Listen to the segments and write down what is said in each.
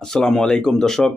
আসসালামু আলাইকুম দর্শক।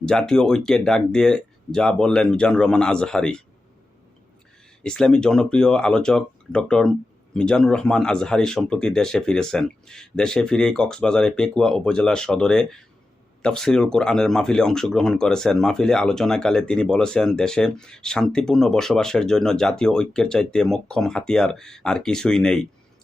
জাতীয় ঐক্যের ডাক দিয়ে যা বললেন মিজানুর রহমান আজহারি। ইসলামী জনপ্রিয় আলোচক ডক্টর মিজানুর রহমান আজহারি সম্প্রতি দেশে ফিরেছেন। দেশে ফিরে কক্সবাজারে পেকুয়া উপজেলার সদরে তাফসিরুল কোরআনের মাহফিলে অংশগ্রহণ করেছেন। মাহফিলে আলোচনাকালে তিনি বলেছেন, দেশে শান্তিপূর্ণ বসবাসের জন্য জাতীয় ঐক্যের চাইতে মোক্ষম হাতিয়ার আর কিছুই নেই।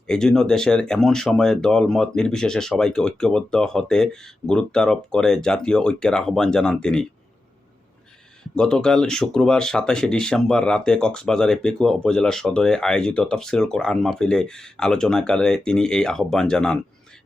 এই জন্য দেশের এমন সময়ে দল, মত নির্বিশেষে সবাইকে ঐক্যবদ্ধ হতে গুরুত্বারোপ করে জাতীয় ঐক্যের আহ্বান জানান তিনি। গতকাল শুক্রবার সাতাশে ডিসেম্বর রাতে কক্সবাজারে পেকুয়া উপজেলার সদরে আয়োজিত তফসিরুল কোরআন মাহফিলে আলোচনাকালে তিনি এই আহ্বান জানান।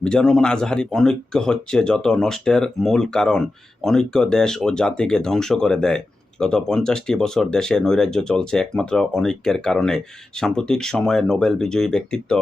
মিজানুর রহমান আজহারি, অনৈক্য হচ্ছে যত নষ্টের মূল কারণ, অনৈক্য দেশ ও জাতিকে ধ্বংস করে দেয়। গত পঞ্চাশটি বছর দেশে নৈরাজ্য চলছে একমাত্র অনৈক্যের কারণে। সাম্প্রতিক সময়ে নোবেল বিজয়ী ব্যক্তিত্ব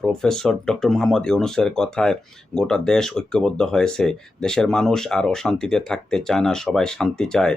প্রফেসর ডক্টর মোহাম্মদ ইউনুসের কথায় গোটা দেশ ঐক্যবদ্ধ হয়েছে। দেশের মানুষ আর অশান্তিতে থাকতে চায় না, সবাই শান্তি চায়।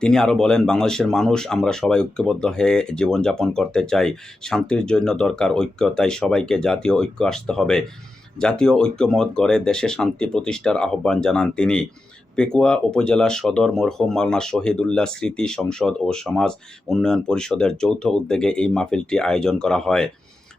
তিনি আরও বলেন, বাংলাদেশের মানুষ, আমরা সবাই ঐক্যবদ্ধ হয়ে জীবনযাপন করতে চাই। শান্তির জন্য দরকার ঐক্য, তাই সবাইকে জাতীয় ঐক্য আসতে হবে। জাতীয় ঐক্যমত গড়ে দেশে শান্তি প্রতিষ্ঠার আহ্বান জানান তিনি। পেকুয়া উপজেলার সদর মরহুম মালনা শহীদুল্লাহ স্মৃতি সংসদ ও সমাজ উন্নয়ন পরিষদের যৌথ উদ্যোগে এই মাহফিলটি আয়োজন করা হয়।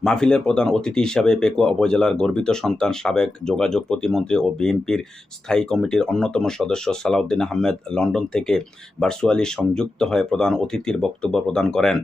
মাহফিলের প্রধান অতিথি হিসাবে পেকুয়া উপজেলার গর্বিত সন্তান, সাবেক যোগাযোগ প্রতিমন্ত্রী ও বিএনপির স্থায়ী কমিটির অন্যতম সদস্য সালাউদ্দিন আহমেদ লন্ডন থেকে ভার্চুয়ালি সংযুক্ত হয়ে প্রধান অতিথির বক্তব্য প্রদান করেন।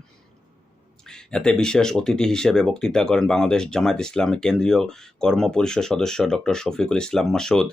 এতে বিশেষ অতিথি হিসেবে বক্তৃতা করেন বাংলাদেশ জামায়াত ইসলামী কেন্দ্রীয় কর্মপরিষদ সদস্য ডক্টর শফিকুল ইসলাম মাসুদ।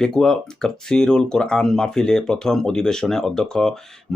পেকুয়া তফসিরুল কোরআন মাহফিলে প্রথম অধিবেশনে অধ্যক্ষ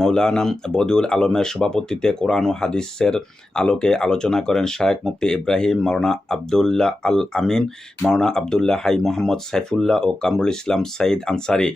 মৌলানা বদিউল আলমের সভাপতিত্বে কোরআন ও হাদিসের আলোকে আলোচনা করেন শায়েক মুফতি ইব্রাহিম মাওলানা আবদুল্লাহ আল আমিন মাওলানা আবদুল্লাহ হাই মোহাম্মদ সাইফুল্লাহ ও কামরুল ইসলাম সাইদ আনসারি।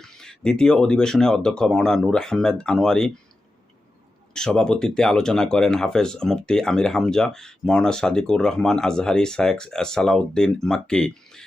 দ্বিতীয় অধিবেশনে অধ্যক্ষ মাওলানা নূর আহমেদ আনোয়ারি সভাপতিত্বে আলোচনা করেন হাফেজ মুফতি আমির হামজা, মৌলানা সাদিকুর রহমান আজহারি সায়েক সালাউদ্দিন মাক্কি।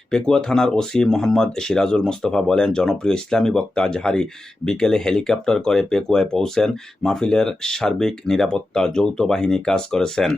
পেকুয়া থানার ওসি মোহাম্মদ সিরাজুল মোস্তফা বলেন, জনপ্রিয় ইসলামী বক্তা আজহারি বিকেলে হেলিকপ্টার করে পেকুয়ায় পৌঁছেন। মাহফিলের সার্বিক নিরাপত্তা, যৌথ বাহিনী কাজ করেছেন।